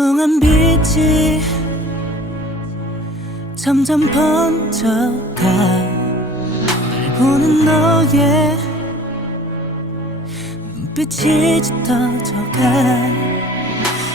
멍한 빛이 점점 번져가 날 보는 너의 눈빛이 짙어져가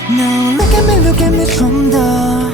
Now look at me look at me 좀 더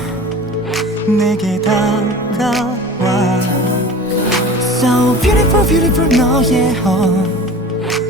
내게 다가와 So beautiful beautiful 너의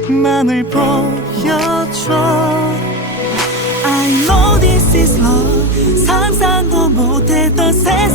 맘을 보여줘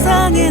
세상에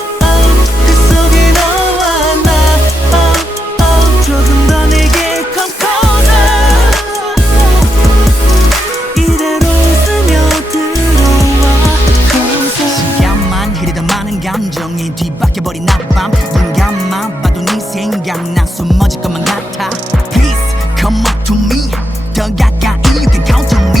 뒤바뀌어버린 낮밤 눈 감아 봐도 네 생각나 숨어질 것만 같아 Please come up to me 더 가까이 you can count on me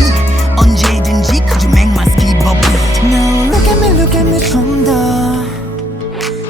언제든지 could you make my skip up Now look at me look at me 좀 더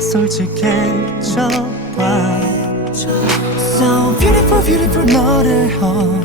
솔직해져봐 So beautiful beautiful 너를 어,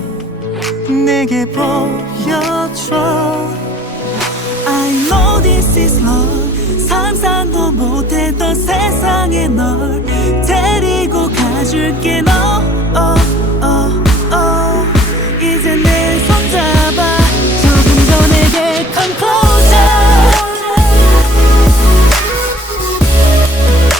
내게 보여줘 I know this is love 상상도 못했던 세상에 널 데리고 가줄게 너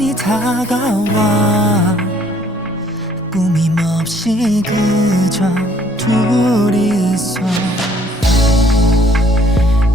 천천히 다가와. 꾸밈없이 그저 둘이서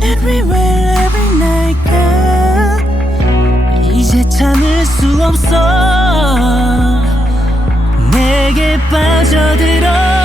Everywhere every night 이제 참을 수 없어. 내게 빠져들어